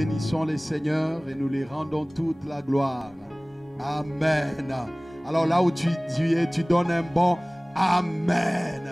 bénissons les seigneurs et nous les rendons toute la gloire. Amen. Alors là où tu, tu es, tu donnes un bon Amen.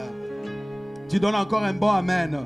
Tu donnes encore un bon Amen.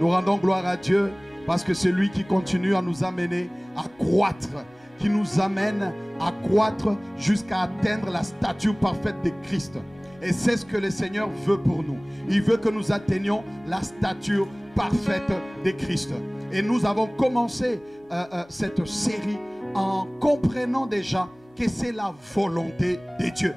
Nous rendons gloire à Dieu parce que c'est lui qui continue à nous amener à croître, qui nous amène à croître jusqu'à atteindre la stature parfaite de Christ. Et c'est ce que le Seigneur veut pour nous. Il veut que nous atteignions la stature parfaite de Christ. Et nous avons commencé euh, euh, cette série en comprenant déjà que c'est la volonté de Dieu.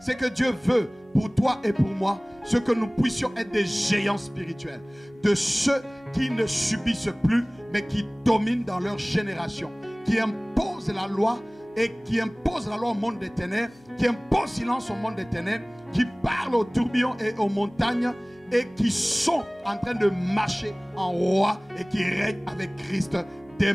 C'est que Dieu veut pour toi et pour moi ce que nous puissions être des géants spirituels. De ceux qui ne subissent plus, mais qui dominent dans leur génération. Qui imposent la loi et qui imposent la loi au monde des ténèbres. Qui imposent silence au monde des ténèbres. Qui parlent aux tourbillons et aux montagnes. Et qui sont en train de marcher en roi et qui règnent avec Christ dès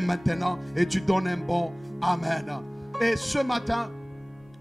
maintenant. Et tu donnes un bon Amen. Et ce matin,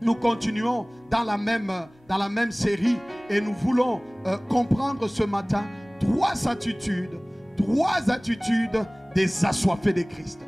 nous continuons dans la même, dans la même série et nous voulons euh, comprendre ce matin trois attitudes, trois attitudes des assoiffés de Christ.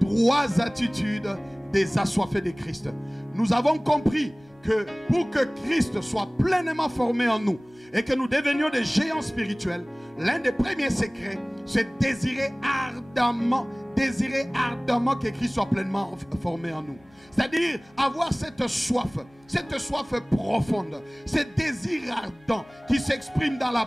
Trois attitudes des assoiffés de Christ. Nous avons compris que pour que Christ soit pleinement formé en nous et que nous devenions des géants spirituels, l'un des premiers secrets, c'est désirer ardemment, désirer ardemment que Christ soit pleinement formé en nous. C'est-à-dire avoir cette soif, cette soif profonde, ce désir ardent qui s'exprime dans la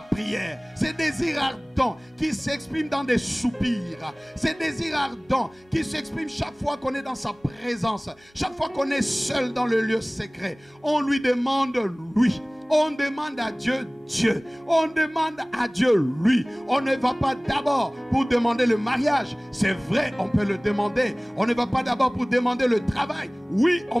prière, ce désir ardent qui s'exprime dans des soupirs, ce désir ardent qui s'exprime chaque fois qu'on est dans sa présence, chaque fois qu'on est seul dans le lieu secret. On lui demande, lui, on demande à Dieu Dieu. On demande à Dieu lui. On ne va pas d'abord pour demander le mariage. C'est vrai, on peut le demander. On ne va pas d'abord pour demander le travail. Oui, on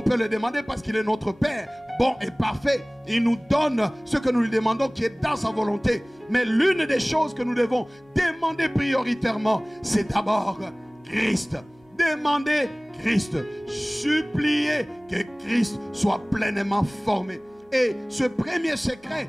peut le demander parce qu'il est notre Père. Bon et parfait. Il nous donne ce que nous lui demandons qui est dans sa volonté. Mais l'une des choses que nous devons demander prioritairement, c'est d'abord Christ. Demander Christ. Supplier que Christ soit pleinement formé. Et ce premier secret,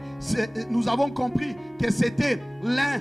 nous avons compris que c'était l'un,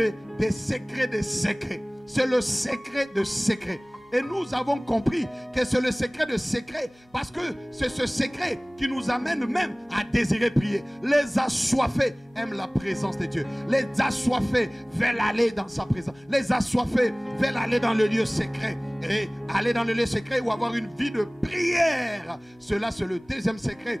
des secrets des secrets. C'est le secret de secret. Et nous avons compris que c'est le secret de secret parce que c'est ce secret qui nous amène même à désirer prier. Les assoiffés aiment la présence de Dieu. Les assoiffés veulent aller dans sa présence. Les assoiffés veulent aller dans le lieu secret. Et aller dans le lieu secret ou avoir une vie de prière. Cela, c'est le deuxième secret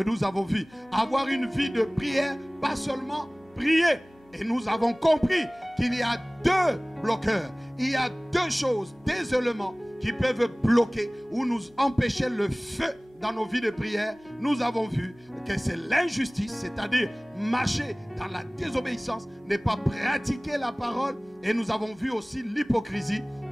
nous avons vu. Avoir une vie de prière, pas seulement prier. Et nous avons compris qu'il y a deux bloqueurs il y a deux choses, des éléments qui peuvent bloquer ou nous empêcher le feu dans nos vies de prière. Nous avons vu que c'est l'injustice, c'est-à-dire marcher dans la désobéissance, ne pas pratiquer la parole. Et nous avons vu aussi l'hypocrisie,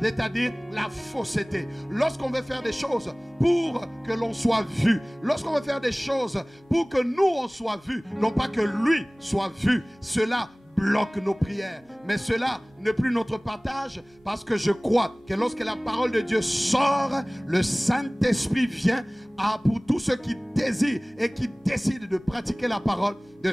c'est-à-dire la fausseté. Lorsqu'on veut faire des choses pour que l'on soit vu, lorsqu'on veut faire des choses pour que nous on soit vus, non pas que lui soit vu, cela bloque nos prières. Mais cela n'est plus notre partage parce que je crois que lorsque la parole de Dieu sort, le Saint-Esprit vient à, pour tous ceux qui désirent et qui décident de pratiquer la parole. Le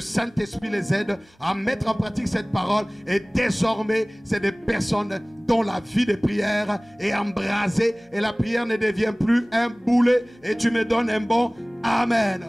Saint-Esprit les aide à mettre en pratique cette parole. Et désormais, c'est des personnes dont la vie de prière est embrasée et la prière ne devient plus un boulet. Et tu me donnes un bon Amen.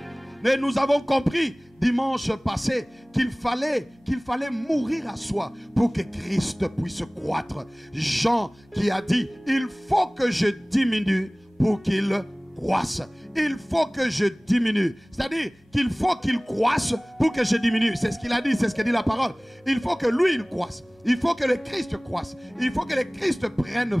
Mais nous avons compris dimanche passé qu'il fallait, qu'il fallait mourir à soi pour que Christ puisse croître. Jean qui a dit, il faut que je diminue pour qu'il croisse. Il faut que je diminue. C'est-à-dire qu'il faut qu'il croisse pour que je diminue. C'est ce qu'il a dit, c'est ce que dit la parole. Il faut que lui, il croisse. Il faut que le Christ croisse. Il faut que le Christ prenne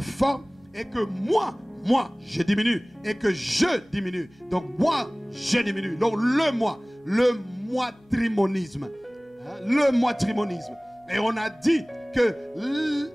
forme et que moi, moi, je diminue et que je diminue. Donc moi, je diminue. Donc le moi, le moitrimonisme. Hein, le moitrimonisme. Et on a dit que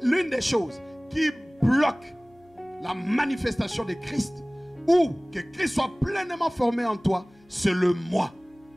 l'une des choses qui bloque la manifestation de Christ ou que Christ soit pleinement formé en toi, c'est le moi.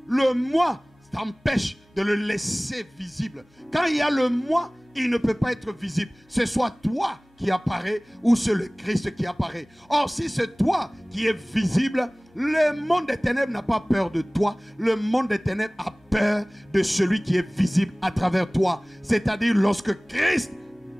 Le moi t'empêche de le laisser visible. Quand il y a le moi, il ne peut pas être visible. C'est soit toi qui apparaît ou c'est le Christ qui apparaît. Or, si c'est toi qui es visible, le monde des ténèbres n'a pas peur de toi. Le monde des ténèbres a peur de celui qui est visible à travers toi. C'est-à-dire lorsque Christ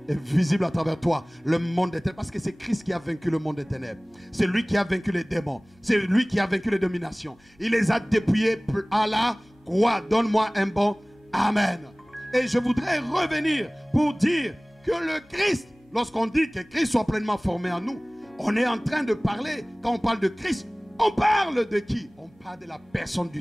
est visible à travers toi, le monde éternel. Parce que c'est Christ qui a vaincu le monde des ténèbres. C'est lui qui a vaincu les démons. C'est lui qui a vaincu les dominations. Il les a dépouillés à la croix. Donne-moi un bon Amen. Et je voudrais revenir pour dire que le Christ, lorsqu'on dit que Christ soit pleinement formé en nous, on est en train de parler, quand on parle de Christ, on parle de qui? On parle de la personne du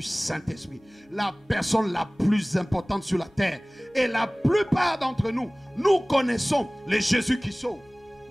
Saint-Esprit. La personne la plus importante sur la terre. Et la plupart d'entre nous, nous connaissons le Jésus qui sauve.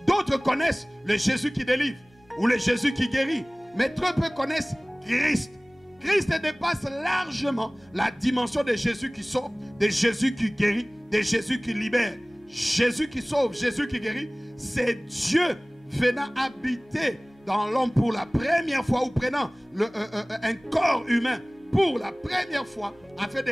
D'autres connaissent le Jésus qui délivre ou le Jésus qui guérit. Mais très peu connaissent Christ. Christ dépasse largement la dimension de Jésus qui sauve, de Jésus qui guérit, de Jésus qui libère. Jésus qui sauve, Jésus qui guérit, c'est Dieu venant habiter dans l'homme pour la première fois ou prenant le, euh, euh, un corps humain pour la première fois afin de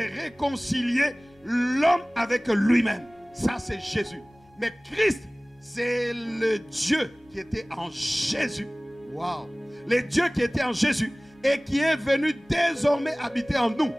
réconcilier l'homme avec lui-même. Ça, c'est Jésus. Mais Christ, c'est le Dieu qui était en Jésus. Waouh! Le Dieu qui était en Jésus et qui est venu désormais habiter en nous.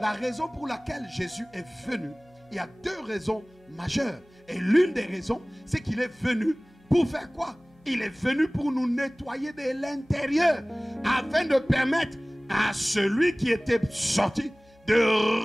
La raison pour laquelle Jésus est venu, il y a deux raisons majeures. Et l'une des raisons, c'est qu'il est venu pour faire quoi? Il est venu pour nous nettoyer de l'intérieur afin de permettre à celui qui était sorti de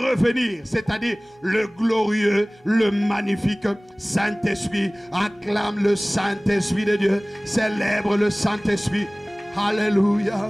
revenir, c'est-à-dire le glorieux, le magnifique Saint-Esprit. Acclame le Saint-Esprit de Dieu, célèbre le Saint-Esprit. Alléluia.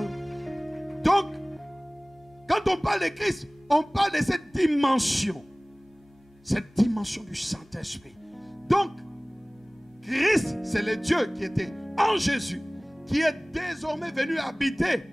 Donc, quand on parle de Christ, on parle de cette dimension, cette dimension du Saint-Esprit. Donc, Christ, c'est le Dieu qui était en Jésus, qui est désormais venu habiter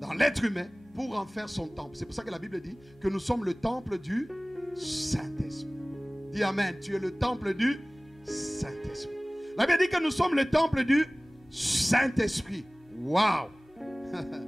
dans l'être humain pour en faire son temple. C'est pour ça que la Bible dit que nous sommes le temple du Saint-Esprit. Dis Amen, tu es le temple du Saint-Esprit. La Bible dit que nous sommes le temple du Saint-Esprit. Waouh!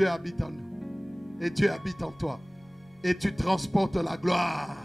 Dieu habite en nous. Et Dieu habite en toi. Et tu transportes la gloire.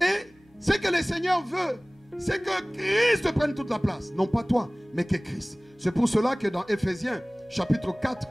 Et ce que le Seigneur veut, c'est que Christ prenne toute la place. Non pas toi, mais que Christ. C'est pour cela que dans Ephésiens chapitre 4,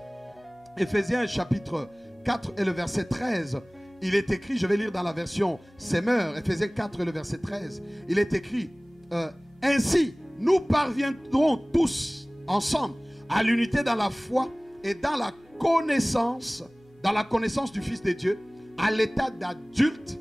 Ephésiens chapitre 4 et le verset 13, il est écrit, je vais lire dans la version Semeur, Ephésiens 4 et le verset 13, il est écrit, euh, ainsi nous parviendrons tous ensemble à l'unité dans la foi et dans la connaissance, dans la connaissance du Fils de Dieu, à l'état d'adulte,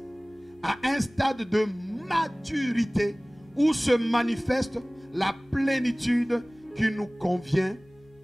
à un stade de maturité où se manifeste la plénitude qui nous convient,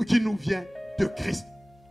qui nous vient de Christ.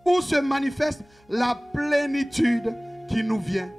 Où se manifeste la plénitude qui nous vient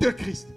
de Christ.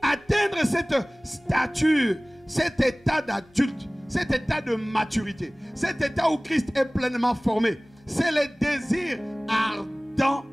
Atteindre cette stature, cet état d'adulte, cet état de maturité, cet état où Christ est pleinement formé, c'est le désir ardent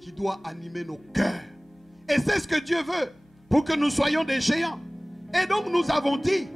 qui doit animer nos cœurs. Et c'est ce que Dieu veut pour que nous soyons des géants. Et donc nous avons dit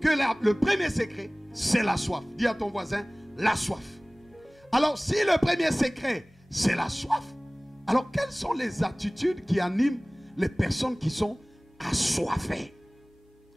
que le premier secret, c'est la soif. Dis à ton voisin, la soif. Alors si le premier secret, c'est la soif, alors quelles sont les attitudes qui animent les personnes qui sont assoiffées?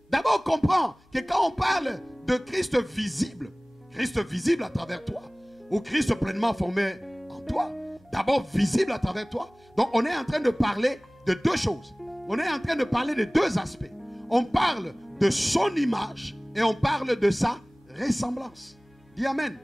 D'abord, comprends que quand on parle de Christ visible, Christ visible à travers toi, ou Christ pleinement formé en toi, d'abord visible à travers toi, donc on est en train de parler de deux choses. On est en train de parler de deux aspects on parle de son image et on parle de sa ressemblance. Dis Amen.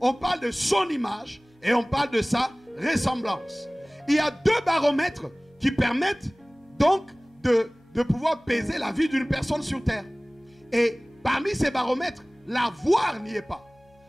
On parle de son image et on parle de sa ressemblance. Il y a deux baromètres qui permettent donc de, de pouvoir peser la vie d'une personne sur terre. Et parmi ces baromètres, l'avoir n'y est pas.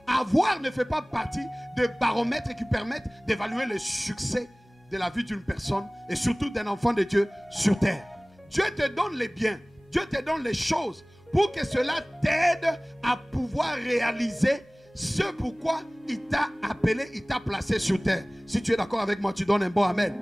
Avoir ne fait pas partie des baromètres qui permettent d'évaluer le succès de la vie d'une personne et surtout d'un enfant de Dieu sur terre. Dieu te donne les biens, Dieu te donne les choses pour que cela t'aide à pouvoir réaliser ce pourquoi il t'a appelé, il t'a placé sur terre. Si tu es d'accord avec moi, tu donnes un bon Amen.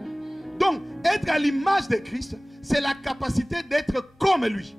Donc, être à l'image de Christ, c'est la capacité d'être comme lui.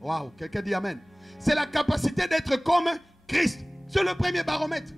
Waouh, quelqu'un dit Amen. C'est la capacité d'être comme Christ. C'est le premier baromètre.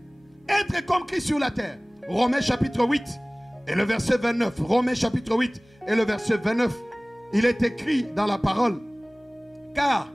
Être comme Christ sur la terre. Romains chapitre 8 et le verset 29. Romains chapitre 8 et le verset 29. Il est écrit dans la parole, car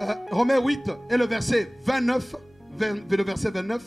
euh, Romains 8 et le verset 29, le verset 29,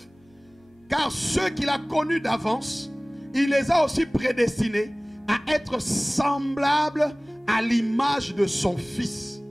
car ceux qu'il a connus d'avance, il les a aussi prédestinés à être semblables à l'image de son Fils,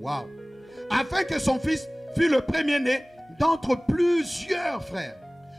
Waouh. Afin que son fils fût le premier-né d'entre plusieurs frères.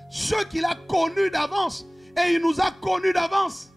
Ceux qu'il a connus d'avance. Et il nous a connus d'avance.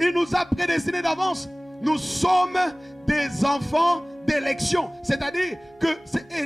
Il nous a prédestinés d'avance. Nous sommes des enfants d'élection. C'est-à-dire que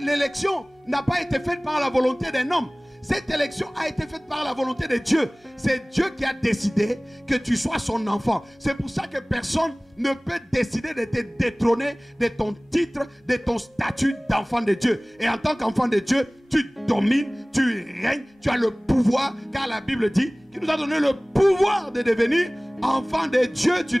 l'élection n'a pas été faite par la volonté d'un homme. Cette élection a été faite par la volonté de Dieu. C'est Dieu qui a décidé que tu sois son enfant. C'est pour ça que personne ne peut décider de te détrôner de ton titre, de ton statut d'enfant de Dieu. Et en tant qu'enfant de Dieu, tu domines, tu règnes, tu as le pouvoir, car la Bible dit qu'il nous a donné le pouvoir de devenir enfant de Dieu. Tu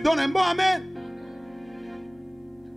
donnes un bon Amen.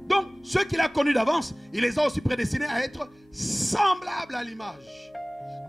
Donc, ceux qu'il a connus d'avance, il les a aussi prédestinés à être semblables à l'image.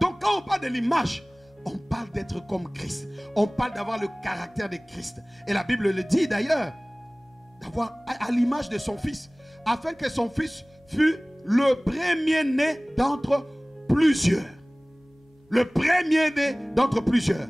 Donc quand on parle de l'image, on parle d'être comme Christ. On parle d'avoir le caractère de Christ. Et la Bible le dit d'ailleurs, d'avoir à, l'image de son fils, afin que son fils fût le premier-né d'entre plusieurs. Le premier-né d'entre plusieurs.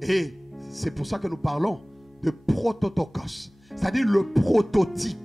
Et c'est pour ça que nous parlons de prototokos, c'est-à-dire le prototype.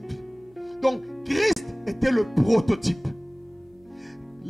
Donc Christ était le prototype.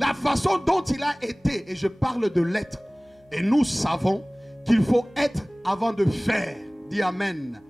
La façon dont il a été, et je parle de l'être, et nous savons qu'il faut être avant de faire. Dis Amen.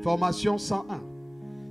Formation 101.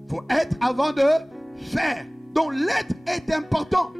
Il faut être avant de faire. Donc l'être est important.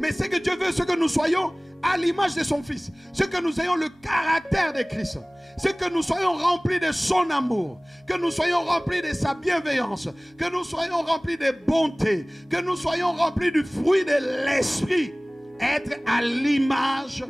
Mais ce que Dieu veut, ce que nous soyons à l'image de son Fils. Ce que nous ayons le caractère de Christ. C'est que nous soyons remplis de son amour. Que nous soyons remplis de sa bienveillance. Que nous soyons remplis de bonté. Que nous soyons remplis du fruit de l'Esprit. Être à l'image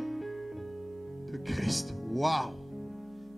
de Christ. Waouh.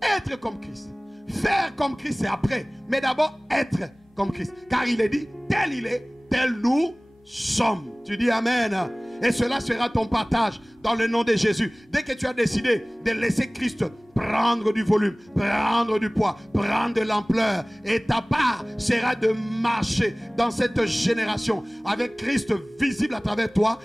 Être comme Christ. Faire comme Christ, c'est après. Mais d'abord, être comme Christ. Car il est dit, tel il est, tel nous sommes. Tu dis Amen. Et cela sera ton partage dans le nom de Jésus. Dès que tu as décidé de laisser Christ prendre du volume, prendre du poids, prendre de l'ampleur, et ta part sera de marcher dans cette génération avec Christ visible à travers toi,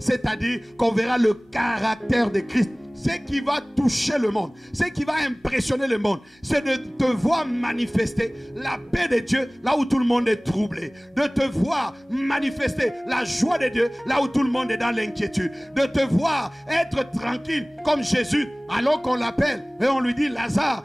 c'est-à-dire qu'on verra le caractère de Christ ce qui va toucher le monde, ce qui va impressionner le monde, c'est de te voir manifester la paix de Dieu là où tout le monde est troublé, de te voir manifester la joie de Dieu là où tout le monde est dans l'inquiétude, de te voir être tranquille comme Jésus alors qu'on l'appelle. Et on lui dit Lazare,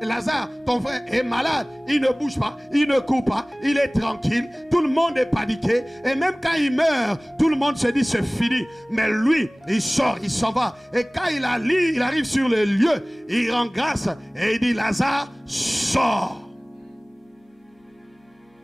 Lazare, ton frère est malade, il ne bouge pas, il ne court pas, il est tranquille, tout le monde est paniqué, et même quand il meurt, tout le monde se dit c'est fini, mais lui, il sort, il s'en va, et quand il, il arrive sur le lieu, il rend grâce et il dit Lazare, sort.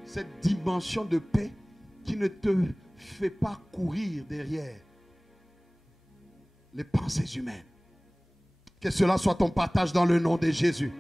Cette dimension de paix qui ne te fait pas courir derrière les pensées humaines que cela soit ton partage dans le nom de Jésus.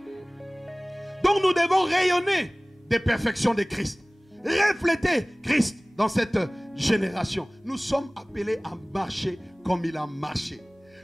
Donc nous devons rayonner des perfections de Christ. Refléter Christ dans cette génération. Nous sommes appelés à marcher comme il a marché.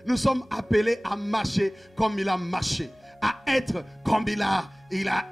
Nous sommes appelés à marcher comme il a marché. À être comme il a,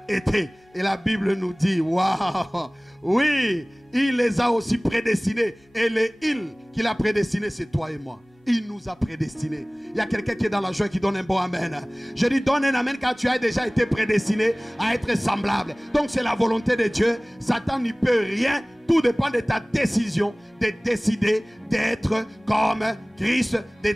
été. Et la Bible nous dit, waouh, oui, il les a aussi prédestinés. Et les il qu'il a prédestinés, c'est toi et moi. Il nous a prédestinés. Il y a quelqu'un qui est dans la joie qui donne un bon Amen. Je dis donne un Amen car tu as déjà été prédestiné à être semblable. Donc c'est la volonté de Dieu. Satan n'y peut rien. Tout dépend de ta décision de décider d'être comme Christ, de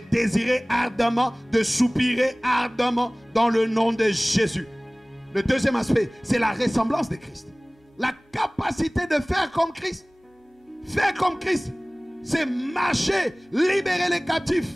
désirer ardemment, de soupirer ardemment dans le nom de Jésus. Le deuxième aspect, c'est la ressemblance de Christ. La capacité de faire comme Christ. Faire comme Christ c'est marcher, libérer les captifs,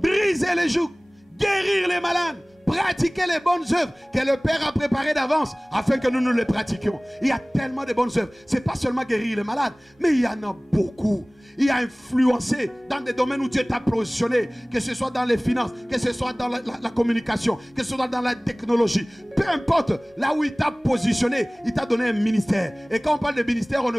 briser les joues, guérir les malades, pratiquer les bonnes œuvres que le Père a préparées d'avance afin que nous nous les pratiquions. Il y a tellement de bonnes œuvres. Ce n'est pas seulement guérir les malades, mais il y en a beaucoup il a influencé dans des domaines où Dieu t'a positionné, que ce soit dans les finances, que ce soit dans la, communication, que ce soit dans la technologie. Peu importe, là où il t'a positionné, il t'a donné un ministère. Et quand on parle de ministère, on ne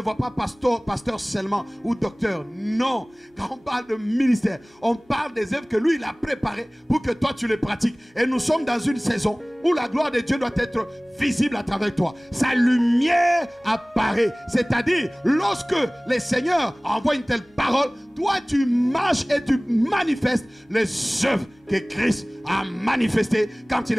voit pas pasteur, seulement ou docteur. Non. Quand on parle de ministère, on parle des œuvres que lui, il a préparées pour que toi, tu les pratiques. Et nous sommes dans une saison où la gloire de Dieu doit être visible à travers toi. Sa lumière apparaît. C'est-à-dire, lorsque le Seigneur envoie une telle parole, toi tu marches et tu manifestes les œuvres que Christ a manifestées quand il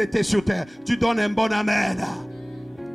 était sur terre. Tu donnes un bon Amen.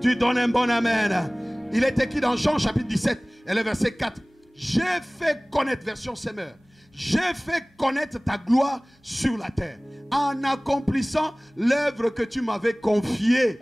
Tu donnes un bon Amen. Il est écrit dans Jean chapitre 17 et le verset 4. j'ai fait connaître, version Semeur, j'ai fait connaître ta gloire sur la terre en accomplissant l'œuvre que tu m'avais confiée.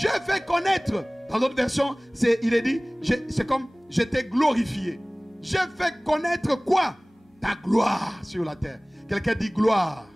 J'ai fait connaître, dans d'autres versions, il est dit, c'est comme j'étais glorifié. J'ai fait connaître quoi? Ta gloire sur la terre. Quelqu'un dit gloire.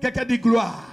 Quelqu'un dit gloire.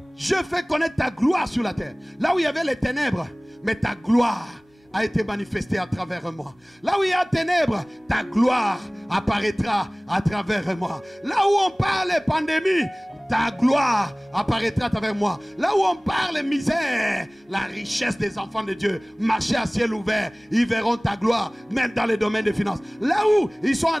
Je fais connaître ta gloire sur la terre. Là où il y avait les ténèbres, mais ta gloire a été manifestée à travers moi. Là où il y a ténèbres, ta gloire apparaîtra à travers moi. Là où on parle pandémie, ta gloire apparaîtra à travers moi. Là où on parle misère, la richesse des enfants de Dieu, marcher à ciel ouvert, ils verront ta gloire, même dans les domaines des finances. Là où ils sont en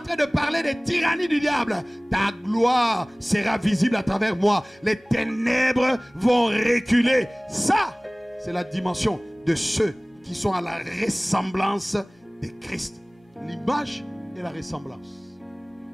train de parler des tyrannies du diable, ta gloire sera visible à travers moi. Les ténèbres vont reculer. Ça, c'est la dimension de ceux qui sont à la ressemblance de Christ. L'image et la ressemblance.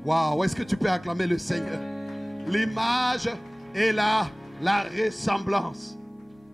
Waouh, est-ce que tu peux acclamer le Seigneur? l'image et la, la ressemblance.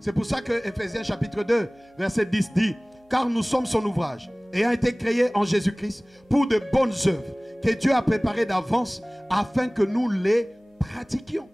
C'est pour ça que Ephésiens chapitre 2, verset 10 dit, car nous sommes son ouvrage, ayant été créés en Jésus-Christ pour de bonnes œuvres que Dieu a préparées d'avance afin que nous les pratiquions.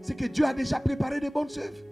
C'est que Dieu a déjà préparé des bonnes œuvres.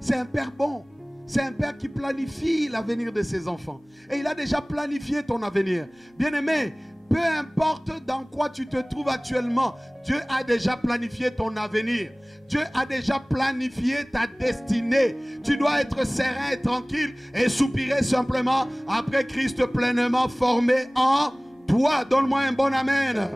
C'est un Père bon. C'est un Père qui planifie l'avenir de ses enfants. Et il a déjà planifié ton avenir. Bien-aimé, peu importe dans quoi tu te trouves actuellement, Dieu a déjà planifié ton avenir. Dieu a déjà planifié ta destinée. Tu dois être serein et tranquille et soupirer simplement après Christ pleinement formé en toi. Donne-moi un bon Amen.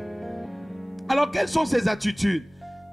Alors, quelles sont ces attitudes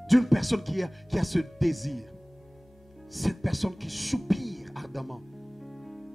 d'une personne qui a, qui a ce désir? Cette personne qui soupire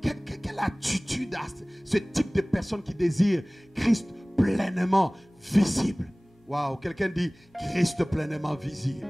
quelle attitude a ce type de personne qui désire Christ pleinement visible? Waouh, quelqu'un dit Christ pleinement visible.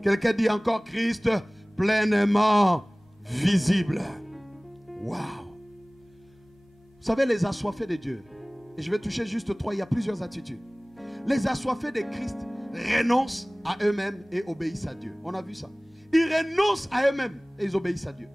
Quelqu'un dit encore Christ pleinement visible. Waouh. Vous savez, les assoiffés de Dieu, et je vais toucher juste trois, il y a plusieurs attitudes. Les assoiffés de Christ renoncent à eux-mêmes et obéissent à Dieu. On a vu ça. Ils renoncent à eux-mêmes et ils obéissent à Dieu.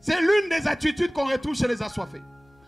C'est l'une des attitudes qu'on retrouve chez les assoiffés.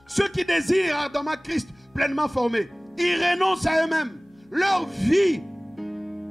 Ceux qui désirent ardemment Christ pleinement formés, ils renoncent à eux-mêmes. Leur vie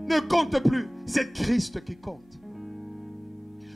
ne compte plus. C'est Christ qui compte.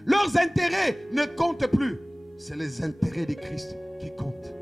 Leurs intérêts ne comptent plus. C'est les intérêts de Christ qui comptent.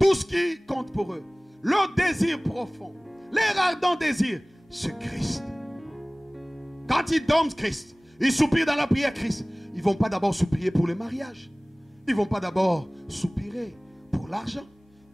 Tout ce qui compte pour eux, leur désir profond, leur ardent désir, c'est Christ. Quand ils dorment Christ, ils soupirent dans la prière Christ. Ils ne vont pas d'abord soupirer pour le mariage. Ils ne vont pas d'abord soupirer pour l'argent.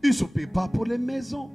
Ils ne soupirent pas pour les maisons.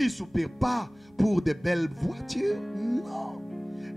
Ils ne soupirent pas pour des belles voitures. Non.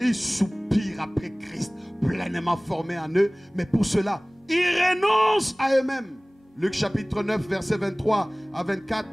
Ils soupirent après Christ, pleinement formé en eux. Mais pour cela, ils renoncent à eux-mêmes. Luc chapitre 9, verset 23 à 24.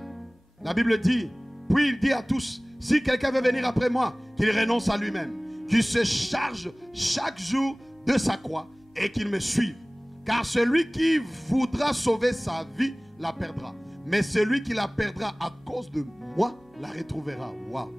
La Bible dit, puis il dit à tous, si quelqu'un veut venir après moi, qu'il renonce à lui-même, qu'il se charge chaque jour de sa croix et qu'il me suive. Car celui qui voudra sauver sa vie la perdra. Mais celui qui la perdra à cause de moi la retrouvera. Waouh.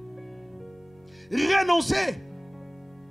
Renoncer,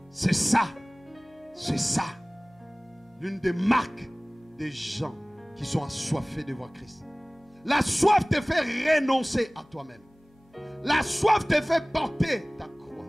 c'est ça. C'est ça. L'une des marques des gens qui sont assoiffés de voir Christ. La soif te fait renoncer à toi-même. La soif te fait porter ta croix.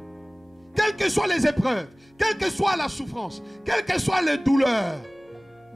Quelles que soient les épreuves, quelle que soit la souffrance, quelles que soient les douleurs,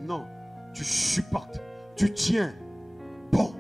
non, tu supportes, tu tiens. Bon,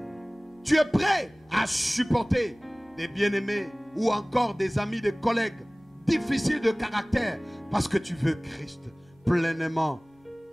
tu es prêt à supporter des bien-aimés ou encore des amis, des collègues difficiles de caractère parce que tu veux Christ pleinement,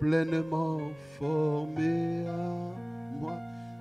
pleinement formé à moi.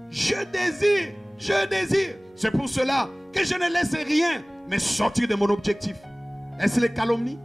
Je désire, je désire. C'est pour cela que je ne laisse rien mais sortir de mon objectif. Est-ce les calomnies?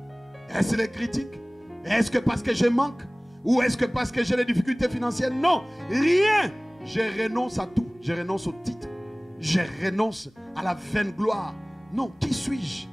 Est-ce les critiques? Est-ce que parce que je manque? Ou est-ce que parce que j'ai des difficultés financières? Non, rien. Je renonce à tout. Je renonce au titre. Je renonce à la vaine gloire. Non, qui suis-je?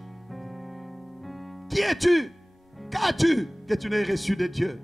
Qui es-tu? Qu'as-tu que tu n'aies reçu de Dieu?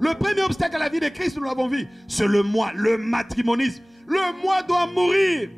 Le premier obstacle à la vie de Christ, nous l'avons vu, c'est le moi, le matrimonisme. Le moi doit mourir.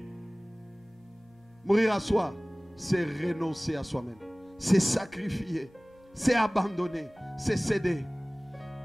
Mourir à soi, c'est renoncer à soi-même. C'est sacrifier. C'est abandonner. C'est céder.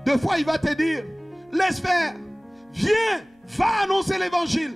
Deux fois, il va te dire, laisse faire. Viens, va annoncer l'évangile.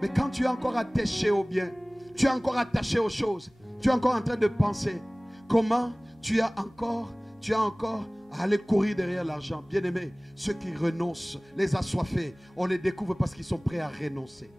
Mais quand tu es encore attaché au bien, tu es encore attaché aux choses, tu es encore en train de penser comment tu as encore, tu as encore à aller courir derrière l'argent. Bien aimé, ceux qui renoncent, les assoiffés, on les découvre parce qu'ils sont prêts à renoncer.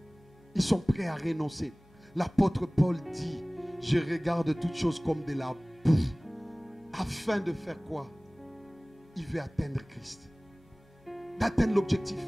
Ils sont prêts à renoncer. L'apôtre Paul dit, je regarde toutes choses comme de la boue. Afin de faire quoi? Il veut atteindre Christ. D'atteindre l'objectif.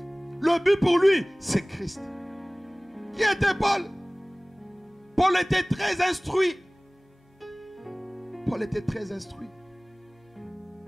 Le but pour lui, c'est Christ. Qui était Paul? Paul était très instruit. Paul était très instruit.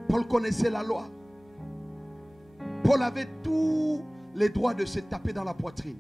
Paul connaissait la loi. Paul avait tous les droits de se taper dans la poitrine.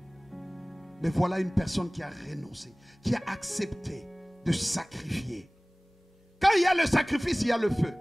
Mais voilà une personne qui a renoncé, qui a accepté de sacrifier. Quand il y a le sacrifice, il y a le feu.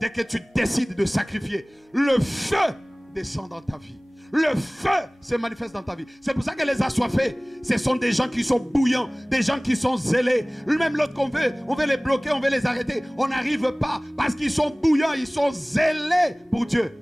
Dès que tu décides de sacrifier, le feu descend dans ta vie. Le feu se manifeste dans ta vie. C'est pour ça que les assoiffés, ce sont des gens qui sont bouillants, des gens qui sont zélés. Même l'autre qu'on veut, on veut les bloquer, on veut les arrêter. On n'arrive pas parce qu'ils sont bouillants, ils sont zélés pour Dieu.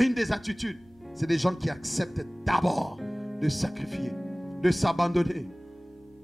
Une des attitudes, c'est des gens qui acceptent d'abord de sacrifier, de s'abandonner.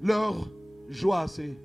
Leur joie, c'est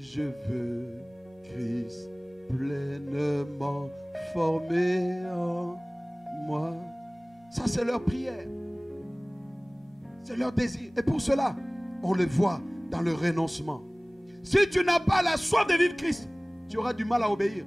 je veux Christ pleinement formé en moi. Ça, c'est leur prière. C'est leur désir. Et pour cela, on le voit dans le renoncement. Si tu n'as pas la soif de vivre Christ, tu auras du mal à obéir.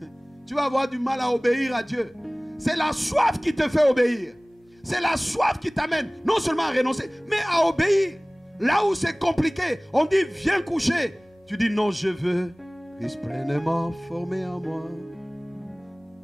Tu vas avoir du mal à obéir à Dieu. C'est la soif qui te fait obéir. C'est la soif qui t'amène non seulement à renoncer, mais à obéir. Là où c'est compliqué, on dit viens coucher. Tu dis non, je veux Christ pleinement formé en moi.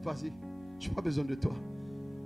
Vas-y, je n'ai pas besoin de toi.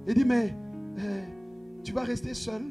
Il dit mais eh, tu vas rester seul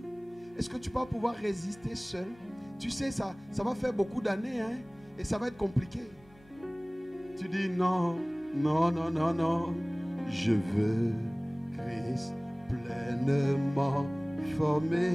Est-ce que tu vas pouvoir résister seul? Tu sais, ça, ça va faire beaucoup d'années hein, et ça va être compliqué. Tu dis non, non, non, non, non. Je veux Christ pleinement formé.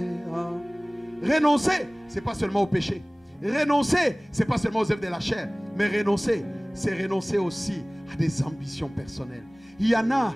Renoncer, ce n'est pas seulement au péché. Renoncer, ce n'est pas seulement aux œuvres de la chair. Mais renoncer, c'est renoncer aussi à des ambitions personnelles. Il y en a,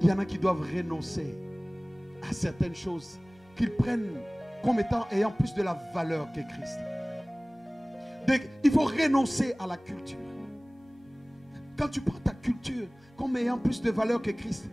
il y en a qui doivent renoncer à certaines choses qu'ils prennent comme étant ayant plus de la valeur que Christ. il faut renoncer à la culture. Quand tu prends ta culture comme ayant plus de valeur que Christ,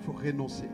il faut renoncer.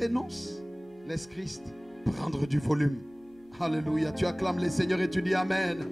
Renonce. Laisse Christ prendre du volume. Alléluia. Tu acclames les seigneurs et tu dis Amen.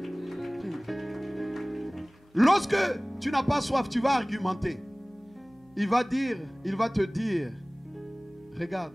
Lorsque tu n'as pas soif, tu vas argumenter. Il va dire, il va te dire, regarde,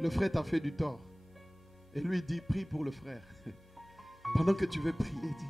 le frère t'a fait du tort. Et lui dit, prie pour le frère. Pendant que tu veux prier, dis,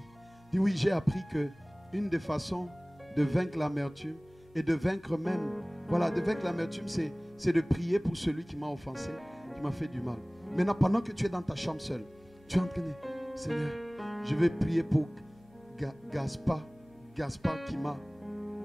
dis oui, j'ai appris que une des façons de vaincre l'amertume et de vaincre même, voilà, de vaincre l'amertume, c'est, c'est de prier pour celui qui m'a offensé, qui m'a fait du mal. Maintenant, pendant que tu es dans ta chambre seule, tu es en train de Seigneur, je vais prier pour Gaspard, Gaspard qui m'a,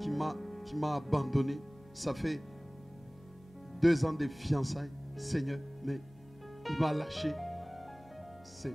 qui m'a, qui m'a abandonné. Ça fait deux ans de fiançailles. Seigneur, mais il m'a lâché. C'est,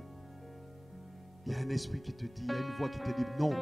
il y a un esprit qui te dit, il y a une voix qui te dit, non,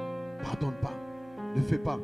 pardonne pas, ne fais pas.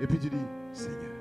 Et puis tu dis, Seigneur,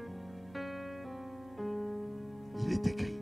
il est écrit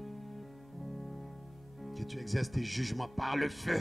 tu exerces tes jugements par le feu.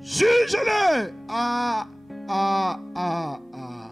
Juge-le. Ah, ah, ah, ah.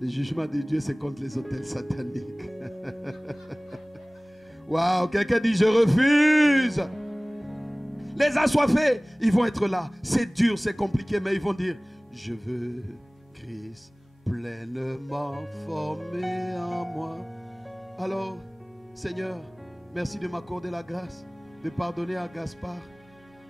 Le jugement de Dieu, c'est contre les hôtels sataniques. Waouh, quelqu'un dit je refuse. Les assoiffés, ils vont être là. C'est dur, c'est compliqué, mais ils vont dire je veux Christ pleinement formé en moi. Alors, Seigneur, merci de m'accorder la grâce de pardonner à Gaspard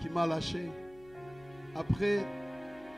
qui m'a lâché après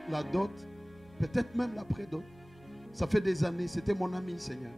la dot, peut-être même l'après dot. Ça fait des années, c'était mon ami, Seigneur.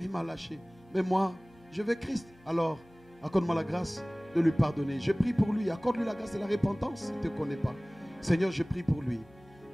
Il m'a lâché. Mais moi, je veux Christ. Alors, accorde-moi la grâce de lui pardonner. Je prie pour lui. Accorde-lui la grâce de la repentance. Il ne te connaît pas. Seigneur, je prie pour lui.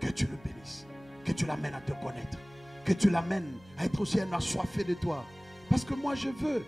Que tu le bénisses. Que tu l'amènes à te connaître. Que tu l'amènes à être aussi un assoiffé de toi. Parce que moi, je veux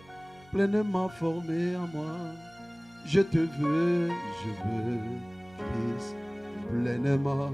pleinement former en moi. Je te veux, je veux Christ pleinement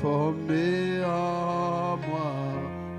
formé en moi.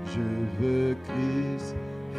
Je veux Christ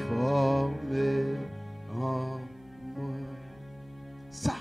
formé en moi. Ça,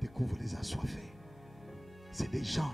découvre les assoiffés. C'est des gens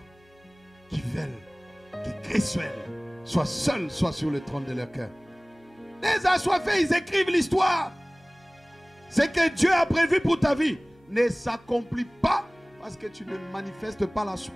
qui veulent que Christ soit seul, soit sur le trône de leur cœur. Les assoiffés, ils écrivent l'histoire. Ce que Dieu a prévu pour ta vie ne s'accomplit pas parce que tu ne manifestes pas la soif.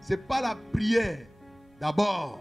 Ce n'est pas la prière d'abord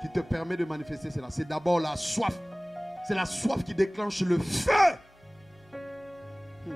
qui te permet de manifester cela. C'est d'abord la soif. C'est la soif qui déclenche le feu. Hmm.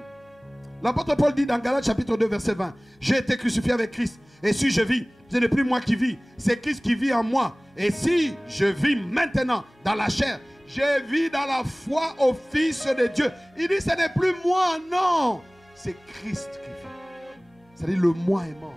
L'apôtre Paul dit dans Galates chapitre 2 verset 20, j'ai été crucifié avec Christ. Et si je vis, ce n'est plus moi qui vis, c'est Christ qui vit en moi. Et si je vis maintenant dans la chair, je vis dans la foi au Fils de Dieu. Il dit, ce n'est plus moi, non. C'est Christ qui vit. C'est-à-dire le moi est mort.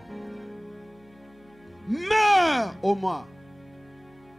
Meurs au moi.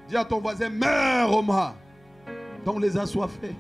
Dis à ton voisin, meurs au moi. Donc les assoiffés,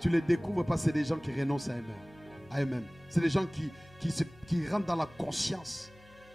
tu les découvres parce que c'est des gens qui renoncent à eux-mêmes. Eux-mêmes. C'est des gens qui, qui, qui rentrent dans la conscience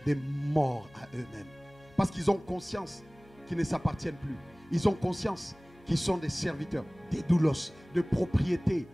des morts à eux-mêmes. Parce qu'ils ont conscience qu'ils ne s'appartiennent plus. Ils ont conscience qu'ils sont des serviteurs, des doulos, de propriété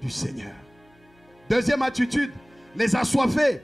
du Seigneur. Deuxième attitude, les assoiffés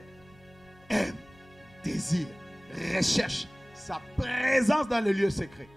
aiment, désirent, recherchent sa présence dans le lieu secret.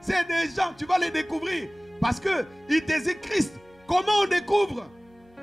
C'est des gens, tu vas les découvrir parce qu'ils désirent Christ. Comment on découvre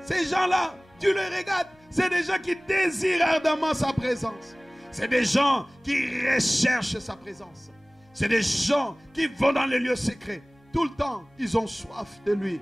ces gens-là? Tu les regardes, c'est des gens qui désirent ardemment sa présence. C'est des gens qui recherchent sa présence. C'est des gens qui vont dans les lieux secrets. Tout le temps, ils ont soif de lui.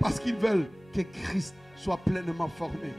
Parce qu'ils veulent que Christ soit pleinement formé.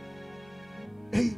Et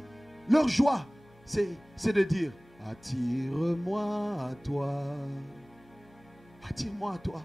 leur joie, c'est de dire, attire-moi à toi. Attire-moi à toi.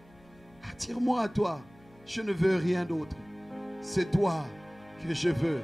Attire-moi à toi. Je ne veux rien d'autre. C'est toi que je veux.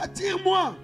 Attire-moi.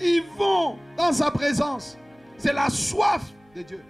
Ils vont dans sa présence. C'est la soif de Dieu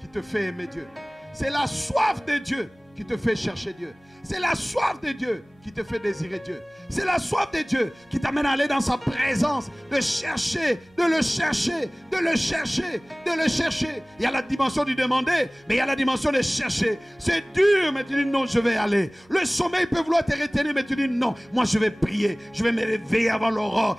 qui te fait aimer Dieu. C'est la soif de Dieu qui te fait chercher Dieu. C'est la soif de Dieu qui te fait désirer Dieu. C'est la soif de Dieu qui t'amène à aller dans sa présence, de chercher, de le chercher, de le chercher, de le chercher. Il y a la dimension du demander, mais il y a la dimension de chercher. C'est dur, mais tu dis non, je vais aller. Le sommeil peut vouloir te retenir, mais tu dis non, moi je vais prier, je vais me réveiller avant l'aurore,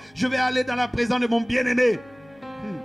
je vais aller dans la présence de mon bien-aimé. Hmm.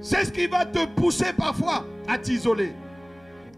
C'est ce qui va te pousser parfois à t'isoler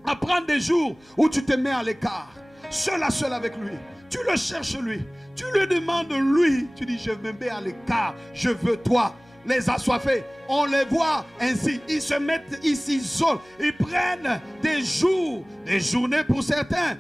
à prendre des jours où tu te mets à l'écart, seul à seul avec lui. Tu le cherches lui, tu le demandes lui. Tu dis, je me mets à l'écart, je veux toi. Les assoiffés, on les voit ainsi. Ils se mettent, ils s'isolent, ils prennent des jours, des journées pour certains,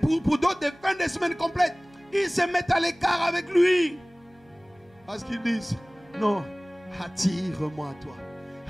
pour, pour d'autres des fins de semaine complètes. Ils se mettent à l'écart avec lui. Parce qu'ils disent, non, attire-moi à toi.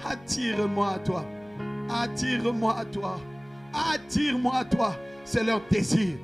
Attire-moi à toi. Attire-moi à toi. Attire-moi à toi. C'est leur désir.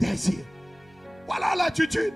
Désir. Voilà l'attitude.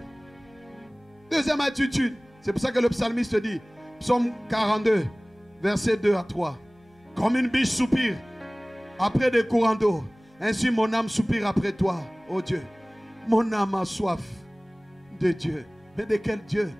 Deuxième attitude. C'est pour ça que le psalmiste dit, psaume 42, verset 2 à 3. Comme une biche soupire après des courants d'eau, ainsi mon âme soupire après toi, oh Dieu. Mon âme a soif de Dieu. Mais de quel Dieu?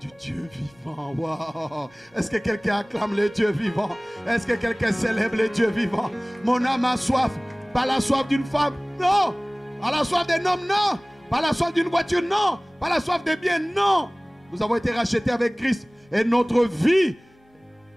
Du Dieu vivant. Est-ce que quelqu'un acclame le Dieu vivant? Est-ce que quelqu'un célèbre le Dieu vivant? Mon âme a soif. Pas la soif d'une femme, non. Pas la soif d'un homme, non. Pas la soif d'une voiture, non. Pas la soif des biens, non. Nous avons été rachetés avec Christ. Et notre vie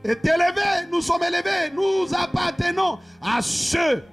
est élevée. Nous sommes élevés. Nous appartenons à ceux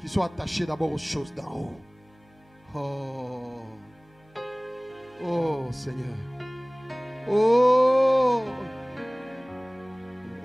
qui sont attachés d'abord aux choses d'en haut. Oh. Oh Seigneur. Oh,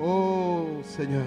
oh Seigneur.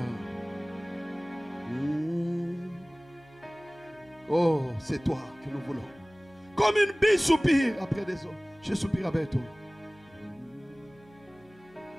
Mm. Oh, c'est toi que nous voulons. Comme une bille soupire après des eaux. Je soupire avec toi.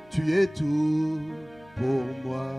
Tu es tout pour moi.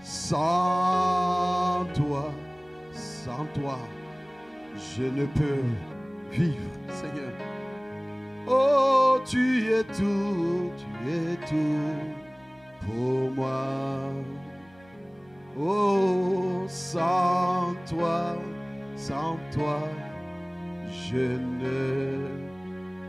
Sans toi, sans toi, je ne peux vivre, Seigneur. Oh, tu es tout, tu es tout pour moi. Oh, sans toi, sans toi, je ne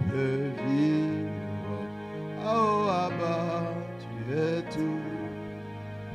peux vivre. Oh, Abba, tu es tout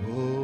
pour moi.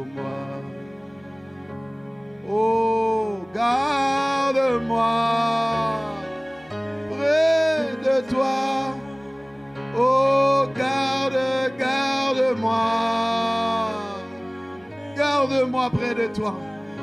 Près de toi.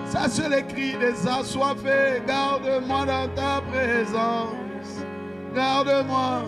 Ça, c'est les cris des assoiffés. Garde-moi dans ta présence. Garde-moi,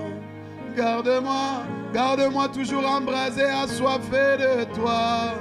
garde-moi, garde-moi toujours embrasé, assoiffé de toi.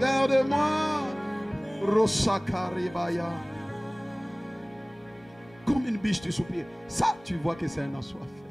Garde-moi. Rosakaribaya. Comme une biche, tu soupires. Ça, tu vois que c'est un assoiffé.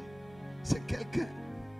C'est quelqu'un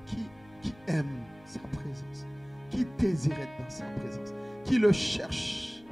qui, qui aime sa présence, qui désire être dans sa présence, le cherche.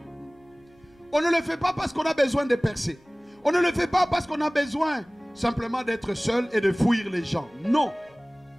On ne le fait pas parce qu'on a besoin de percer. On ne le fait pas parce qu'on a besoin simplement d'être seul et de fuir les gens. Non.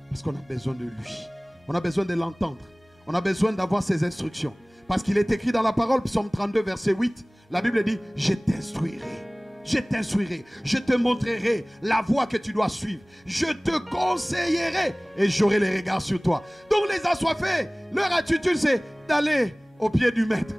Parce qu'on a besoin de lui. On a besoin de l'entendre. On a besoin d'avoir ses instructions. Parce qu'il est écrit dans la parole, psaume 32, verset 8, la Bible dit, je t'instruirai. Je t'instruirai, je te montrerai la voie que tu dois suivre. Je te conseillerai et j'aurai les regards sur toi. Donc les assoiffés, leur attitude c'est d'aller au pied du maître.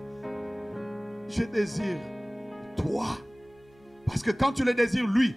Je désire toi. Parce que quand tu le désires, lui,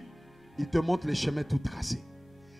il te montre les chemins tout tracés.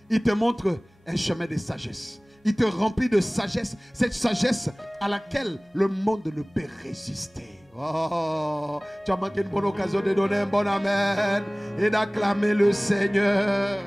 Il te montre un chemin de sagesse. Il te remplit de sagesse, cette sagesse à laquelle le monde ne peut résister. Oh, tu as manqué une bonne occasion de donner un bon Amen et d'acclamer le Seigneur.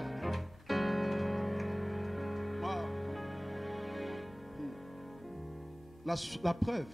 La, la, preuve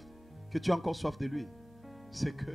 que tu as encore soif de lui, c'est que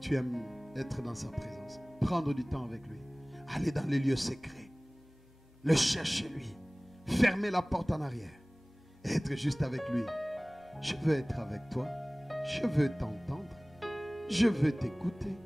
tu aimes être dans sa présence, prendre du temps avec lui, aller dans les lieux secrets, le chercher lui, fermer la porte en arrière, être juste avec lui. Je veux être avec toi. Je veux t'entendre. Je veux t'écouter.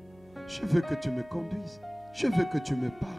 Je veux que tu me conduises. Je veux que tu me parles.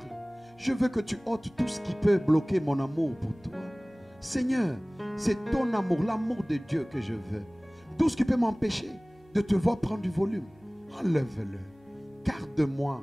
Je veux que tu ôtes tout ce qui peut bloquer mon amour pour toi. Seigneur, c'est ton amour, l'amour de Dieu que je veux. Tout ce qui peut m'empêcher de te voir prendre du volume, enlève-le. Garde-moi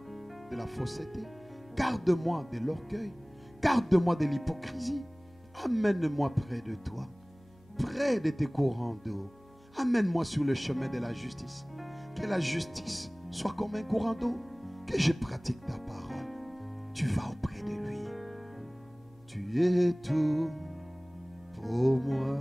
de la fausseté. Garde-moi de l'orgueil. Garde-moi de l'hypocrisie. Amène-moi près de toi, près de tes courants d'eau. Amène-moi sur le chemin de la justice. Que la justice soit comme un courant d'eau. Que je pratique ta parole. Tu vas auprès de lui. Tu es tout pour moi.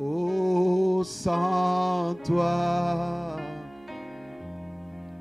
Oh, sans toi,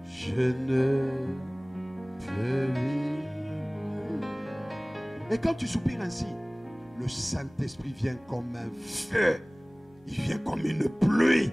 je ne peux vivre. Et quand tu soupires ainsi, le Saint-Esprit vient comme un feu il vient comme une pluie.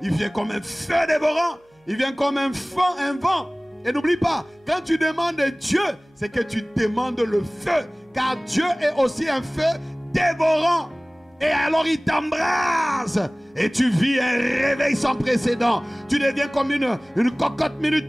Il vient comme un feu dévorant. Il vient comme un vent, un vent. Et n'oublie pas, quand tu demandes Dieu, c'est que tu demandes le feu. Car Dieu est aussi un feu dévorant. Et alors il t'embrase. Et tu vis un réveil sans précédent. Tu deviens comme une, cocotte minute.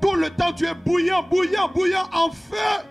Tout le temps, tu es bouillant, bouillant, bouillant en feu.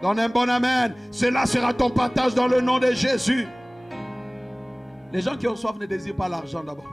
Donne un bon amen. Cela sera ton partage dans le nom de Jésus. Les gens qui ont soif ne désirent pas l'argent d'abord.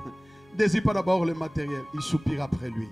Ne désirent pas d'abord le matériel. Ils soupirent après lui.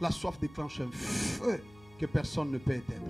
La soif déclenche un feu que personne ne peut éteindre.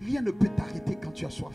Rien ne peut t'arrêter quand tu as soif.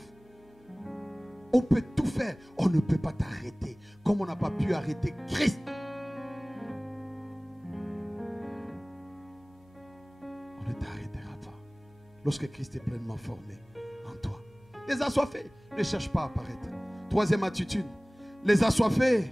On peut tout faire. On ne peut pas t'arrêter. Comme on n'a pas pu arrêter Christ. On ne t'arrêtera pas. Lorsque Christ est pleinement formé en toi. Les assoiffés ne cherchent pas à apparaître. Troisième attitude. Les assoiffés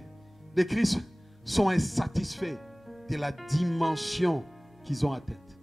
de Christ sont insatisfaits de la dimension qu'ils ont atteinte.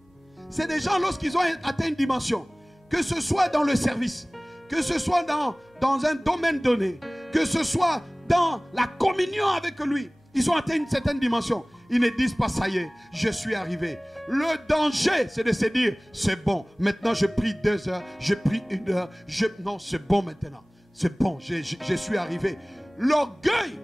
C'est des gens, lorsqu'ils ont atteint une dimension, que ce soit dans le service, que ce soit dans, un domaine donné, que ce soit dans la communion avec lui, ils ont atteint une certaine dimension. Ils ne disent pas, ça y est, je suis arrivé. Le danger, c'est de se dire, c'est bon, maintenant je prie deux heures, je prie une heure, je... non, c'est bon maintenant. C'est bon, je, suis arrivé. L'orgueil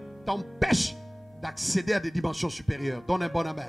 t'empêche d'accéder à des dimensions supérieures. Donne un bon amen.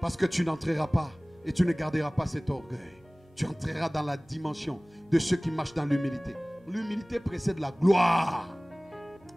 Parce que tu n'entreras pas et tu ne garderas pas cet orgueil. Tu entreras dans la dimension de ceux qui marchent dans l'humilité. L'humilité précède la gloire.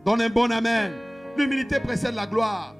Donne un bon amen. L'humilité précède la gloire.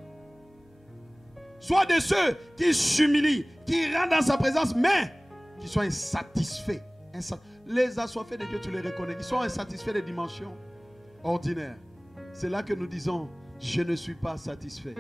Sois de ceux qui s'humilient, qui rentrent dans sa présence, mais qui soient insatisfaits. Les assoiffés de Dieu, tu les reconnais. Ils sont insatisfaits des dimensions ordinaires. C'est là que nous disons, je ne suis pas satisfait.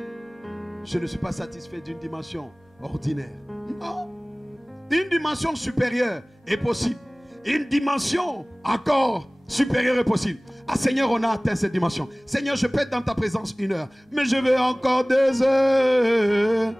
Je ne suis pas satisfait d'une dimension ordinaire. Non. Une dimension supérieure est possible. Une dimension encore supérieure est possible. Ah Seigneur, on a atteint cette dimension. Seigneur, je peux être dans ta présence une heure, mais je veux encore deux heures.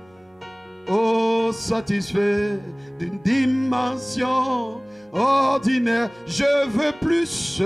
Oh, satisfait d'une dimension ordinaire, je veux plus.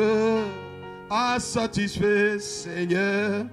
Ah, satisfait, Seigneur.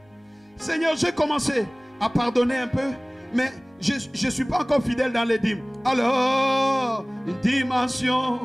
Seigneur, j'ai commencé à pardonner un peu, mais je ne suis pas encore fidèle dans les dîmes. Alors, une dimension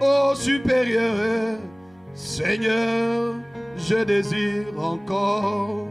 oh supérieure, Seigneur, je désire encore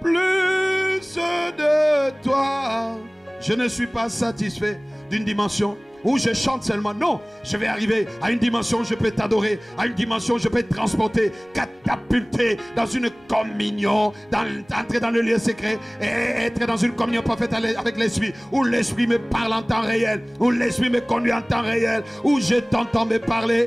plus de toi. Je ne suis pas satisfait d'une dimension où je chante seulement. Non, je vais arriver à une dimension où je peux t'adorer, à une dimension où je peux te transporter, catapulter dans une communion, dans, entrer dans le lieu secret et être dans une communion parfaite avec l'Esprit, où l'Esprit me parle en temps réel, où l'Esprit me conduit en temps réel, où je t'entends me parler,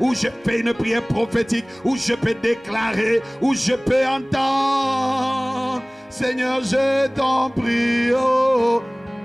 où je fais une prière prophétique, où je peux déclarer, où je peux entendre. Seigneur, je t'en prie, oh,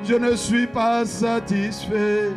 je ne suis pas satisfait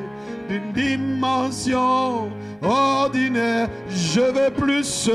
d'une dimension ordinaire. Je veux plus.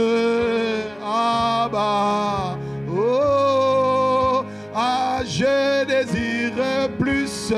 Ah bah, oh, ah, je désire plus.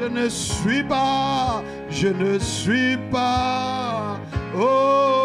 Je ne suis pas, je ne suis pas. Oh,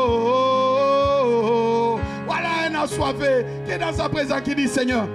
oh, oh. voilà un assoiffé qui est dans sa présence qui dit Seigneur,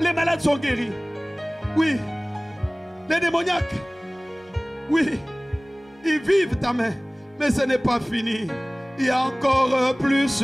les malades sont guéris. Oui, les démoniaques oui, ils vivent ta main, mais ce n'est pas fini. Il y a encore plus.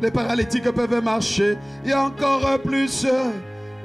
Les paralytiques peuvent marcher. Il y a encore plus.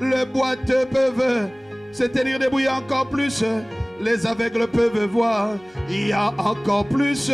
Les boiteux peuvent se tenir debout. Il y a encore plus. Les aveugles peuvent voir. Il y a encore plus.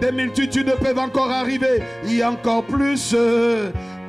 Des multitudes peuvent encore arriver. Il y a encore plus.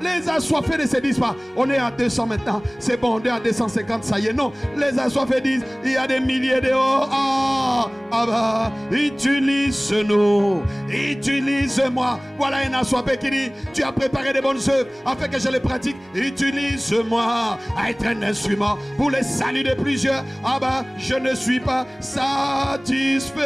Les assoiffés ne se disent pas, on est à 200 maintenant, c'est bon, on est à 250, ça y est. Non, les assoiffés disent, il y a des milliers de oh, ah, ah bah, utilise-nous, utilise-moi. Voilà un assoiffé qui dit, tu as préparé des bonnes œuvres afin que je les pratique. Utilise-moi à être un instrument pour le salut de plusieurs. Ah bah, je ne suis pas satisfait.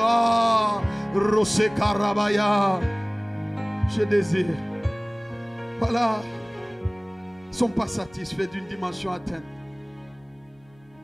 Ah, Rosé Karabaya, je désire voilà, ne sont pas satisfaits d'une dimension atteinte.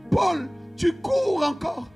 Paul, tu cours encore.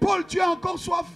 Paul, tu as encore soif.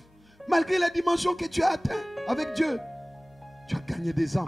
Malgré la dimension que tu as atteint avec Dieu. Tu as gagné des âmes.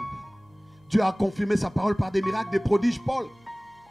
Dieu a confirmé sa parole par des miracles, des prodiges, Paul.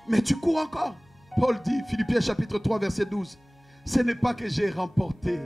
Mais tu cours encore. Paul dit, Philippiens chapitre 3, verset 12. Ce n'est pas que j'ai remporté.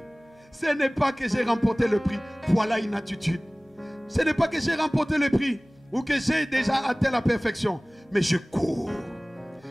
Ce n'est pas que j'ai remporté le prix. Voilà une attitude. Ce n'est pas que j'ai remporté le prix ou que j'ai déjà atteint la perfection. Mais je cours.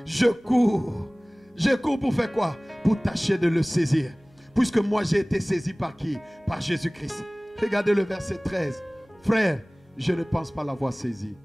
Je cours. Je cours pour faire quoi? Pour tâcher de le saisir. Puisque moi j'ai été saisi par qui? Par Jésus-Christ. Regardez le verset 13. Frère, je ne pense pas l'avoir saisi.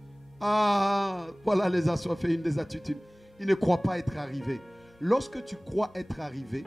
Ah, voilà les assoiffés, une des attitudes. Ils ne croient pas être arrivés. Lorsque tu crois être arrivé,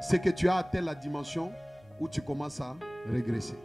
c'est que tu as atteint la dimension où tu commences à régresser.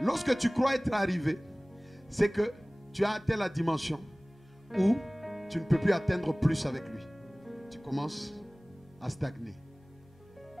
Lorsque tu crois être arrivé, c'est que tu as atteint la dimension où tu ne peux plus atteindre plus avec lui. Tu commences à stagner.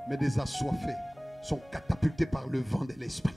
Mais des assoiffés sont catapultés par le vent de l'esprit.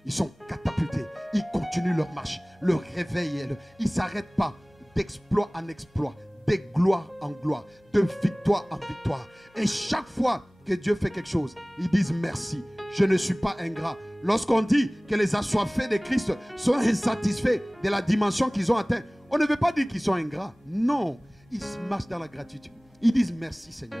Ils sont catapultés. Ils continuent leur marche. Leur réveil, ils ne s'arrêtent pas d'exploit en exploit, de gloire en gloire, de victoire en victoire. Et chaque fois que Dieu fait quelque chose, ils disent merci. Je ne suis pas ingrat. Lorsqu'on dit que les assoiffés de Christ sont insatisfaits de la dimension qu'ils ont atteint, on ne veut pas dire qu'ils sont ingrats. Non, ils marchent dans la gratitude. Ils disent merci Seigneur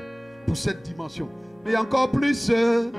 pour cette dimension. Mais encore plus, euh,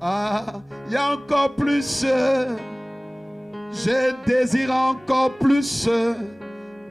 ah, il y a encore plus. Euh, je désire encore plus euh,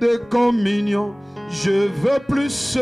de communion. Je veux plus.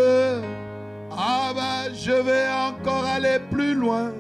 ah bah, je vais encore aller plus loin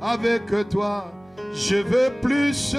avec toi. Je veux plus.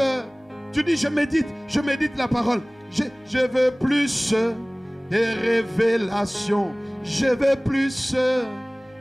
Tu dis, je médite, je médite la parole. Je, veux plus de révélations. Je veux plus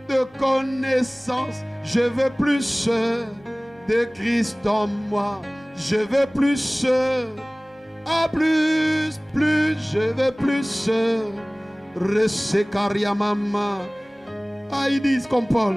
de connaissances. Je veux plus de Christ en moi. Je veux plus. À plus, plus, je veux plus. Resekaria mama. Ah, ils disent comme Paul.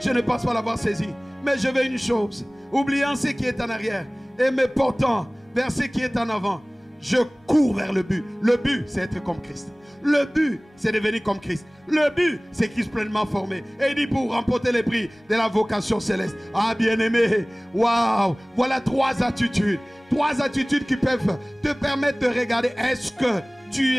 Je ne pense pas l'avoir saisi. Mais je veux une chose, oubliant ce qui est en arrière et me portant vers ce qui est en avant, je cours vers le but. Le but, c'est être comme Christ. Le but, c'est devenir comme Christ. Le but, c'est Christ pleinement formé. Et il dit pour remporter les prix de la vocation céleste. Ah, bien-aimé, waouh, voilà trois attitudes. Trois attitudes qui peuvent te permettre de regarder est-ce que tu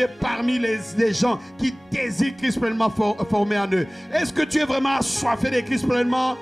es parmi les, gens qui désirent Christ pleinement formé en eux? Est-ce que tu es vraiment assoiffé de Christ pleinement?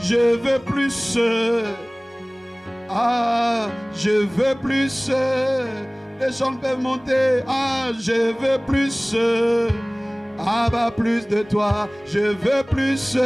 Je veux plus. Ah, je veux plus. Les gens peuvent monter. Ah, je veux plus. Ah, bah, plus de toi. Je veux plus.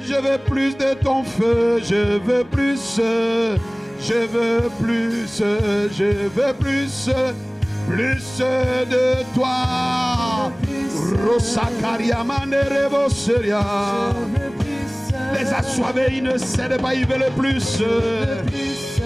Je veux plus de ton feu. Je veux plus. Je veux plus. Je veux. Plus de toi. Les assoiffés, ils ne cèdent pas, ils veulent plus.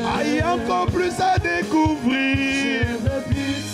Ah, il y a encore plus à découvrir.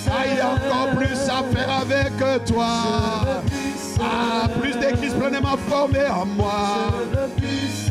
Ah, il y a encore plus à faire avec toi. Ah, plus d'écrits pleinement formés en moi.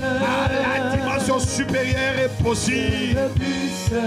Ah, la dimension supérieure est possible.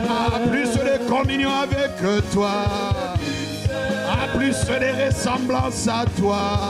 Ah, plus de communion avec toi. Ah, plus de ressemblance à toi.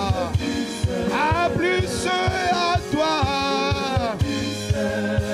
Ah, plus à toi.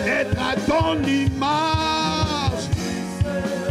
Être à ton image.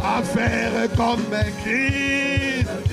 À faire comme un Christ.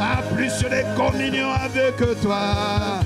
À plus de communion avec toi.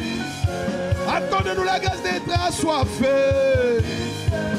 Accorde-nous la grâce d'être assoiffé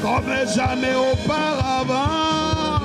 comme jamais auparavant.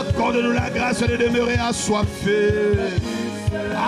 Accorde-nous la grâce de demeurer assoiffé.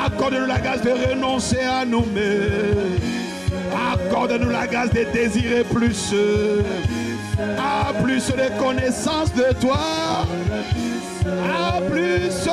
Accorde-nous la grâce de renoncer à nous-mêmes. Accorde-nous la grâce de désirer plus. À plus de connaissance de toi. À plus,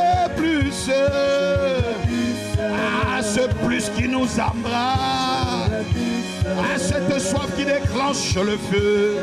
À ce plus qui nous embrasse. À cette soif qui déclenche le feu.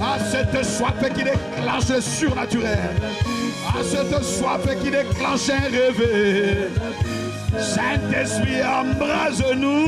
À cette soif qui déclenche le surnaturel. À cette soif qui déclenche un rêve. Saint-Esprit, embrase-nous.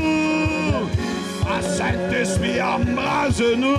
À Saint-Esprit, embrase-nous.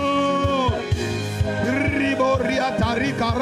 Riboria tarika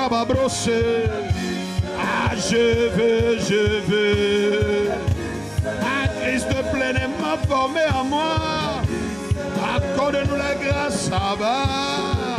Ah, je veux, je veux. Un Christ pleinement formé en moi. Accorde-nous la grâce, va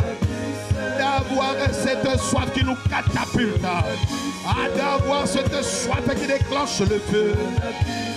d'avoir cette soif qui nous catapulte, à d'avoir cette soif qui déclenche le feu,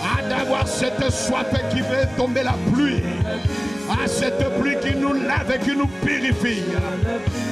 à d'avoir cette soif qui fait tomber la pluie, à cette pluie qui nous lave et qui nous purifie,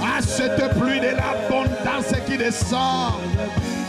à cette pluie de l'abondance qui descend.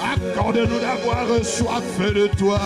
Accorde-nous d'avoir soif de toi,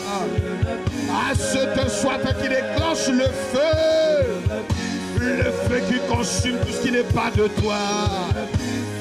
à cette soif qui déclenche le feu, le feu qui consume tout ce qui n'est pas de toi.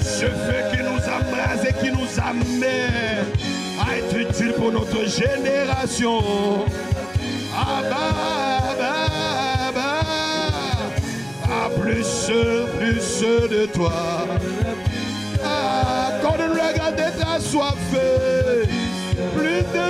Ce feu qui nous embrase et qui nous amène à être utile pour notre génération. Ah bah, bah. À plus, plus de toi. Accorde-nous la. Plus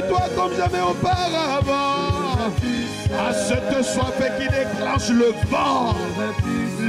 toi comme jamais auparavant. À cette soif qui déclenche le vent.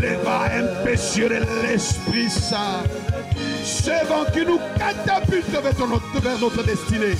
Les vents impétueux l'Esprit Saint. Ce vent qui nous catapulte vers vers notre destinée.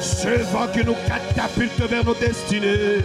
Ce vent qui nous catapulte vers nos destinées.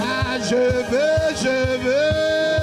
Ah, je veux, je veux.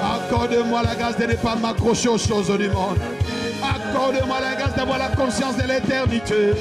Accorde-moi la grâce de ne pas m'accrocher aux choses du monde. Accorde-moi la grâce d'avoir la conscience de l'éternité.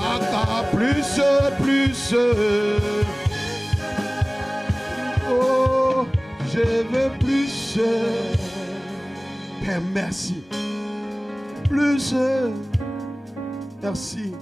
Encore plus, plus. Oh, je veux plus. Père, merci. Plus. Merci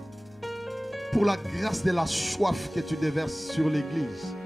pour la grâce de la soif que tu déverses sur l'Église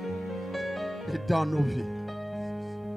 et dans nos vies.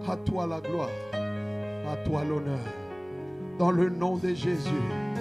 À toi la gloire, à toi l'honneur. Dans le nom de Jésus.